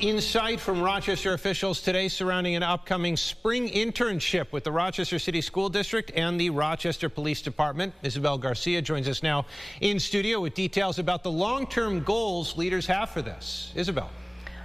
Insight from Rochester officials today surrounding an upcoming spring internship with the Rochester City School District and the Rochester Police Department. Isabel Garcia joins us now in studio with details about the long-term goals leaders have for this. Isabel.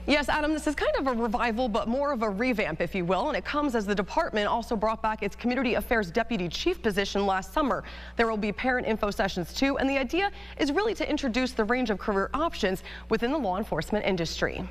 Yes, Adam, this is kind of a revival, but more of a revamp, if you will, and it comes as the department also brought back its community affairs deputy chief position last summer. There will be parent info sessions too, and the idea is really to introduce the range of career options within the law enforcement industry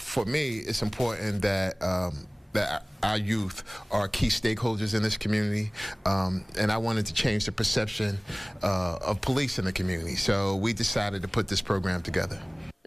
for me, it's important that um, that our youth are key stakeholders in this community, um, and I wanted to change the perception uh, of police in the community. So we decided to put this program together.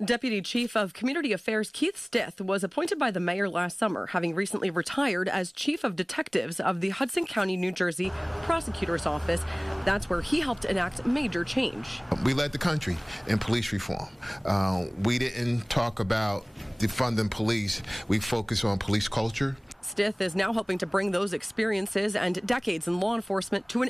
Deputy Chief of Community Affairs Keith Stith was appointed by the mayor last summer, having recently retired as Chief of Detectives of the Hudson County, New Jersey Prosecutor's Office. That's where he helped enact major change. We led the country in police reform. Uh, we didn't talk about defunding police. We focus on police culture Stith is now helping to bring those experiences and decades in law enforcement to an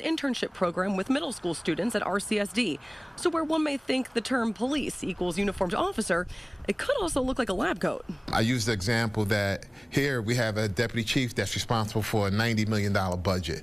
internship program with middle school students at RCSD. So, where one may think the term police equals uniformed officer, it could also look like a lab coat. I use the example that here we have a deputy chief that's responsible for a $90 million budget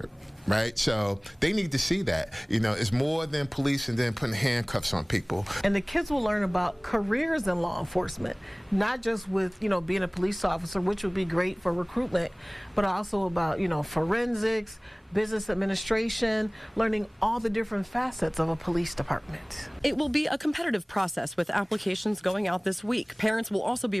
right? So they need to see that. You know, it's more than police and then putting handcuffs on people. And the kids will learn about careers in law enforcement, not just with, you know, being a police officer, which would be great for recruitment, but also about, you know, forensics, business administration, learning all the different facets of a police department. It will be a competitive process with applications going out this week. Parents will also be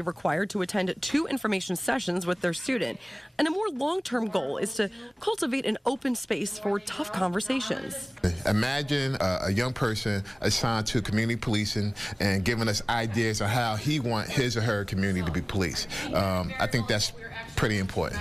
required to attend two information sessions with their student. And a more long-term goal is to cultivate an open space space for tough conversations. Imagine uh, a young person assigned to community policing and giving us ideas on how he want his or her community to be policed. Um, I think that's pretty important.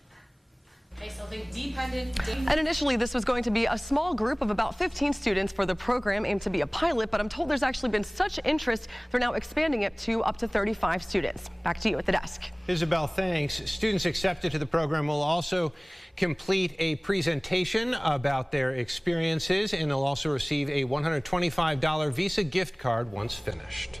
And initially, this was going to be a small group of about 15 students for the program, aimed to be a pilot, but I'm told there's actually been such interest, they're now expanding it to up to 35 students. Back to you at the desk. Isabel, thanks. Students accepted to the program will also complete a presentation about their experiences, and they'll also receive a $125 Visa gift card once finished.